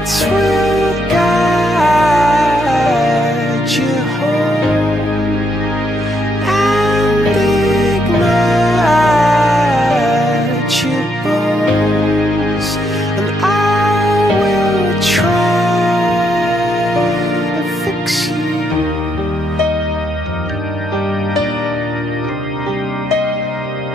Lights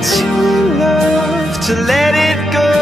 Too in love to let it go.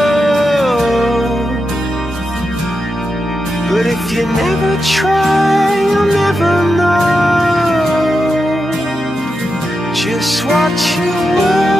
But if you never try, you'll never know. Just what you were